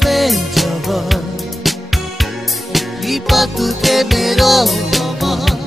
svenjavon Clipa tu te mirovon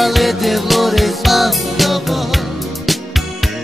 Ale de flores mandavon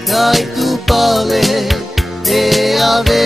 Cai tu pale de ave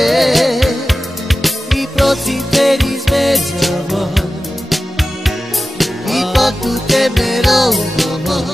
I prociferis menjavon Clipa tu te mirovon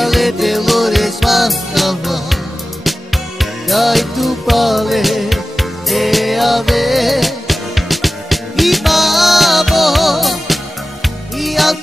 Ale de flores mandavon dai tu pale de ave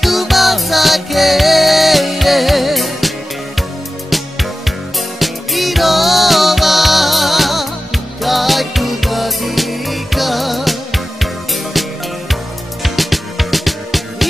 tu masakeire Iroma kai tu nadika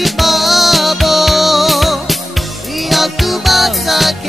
Imamo ia tu masakeire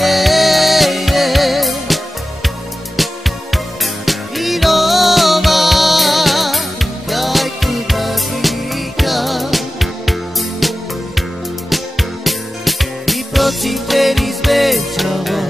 izbečava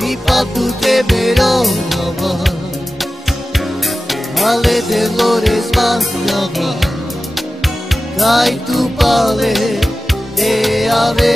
Ni patu tebe ronava Ale de lores manjava Kaj tu pale te ave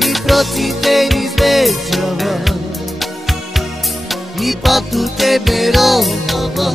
Ni proti te izbečava Ni patu te ronava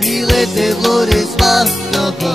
Ni lete lores manjava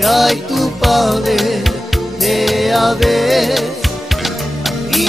Kaj tu pale de aves y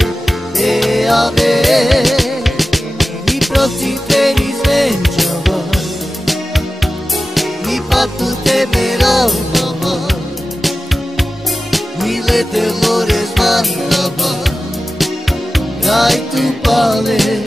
dai tu pale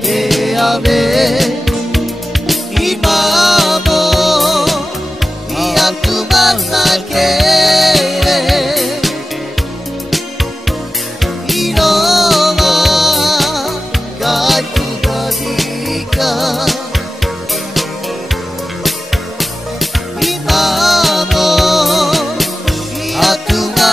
che ave i